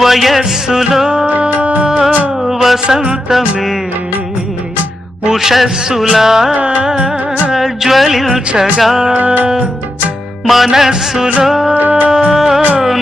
వయస్సులో వసంతమే ఉషస్సులా జ్వలించగా మనస్సులో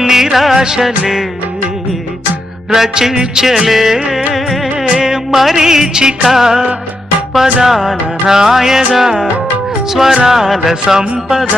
నిరాశలే రచించలే మరీచిక పదాల నాయగా స్వరాల సంపద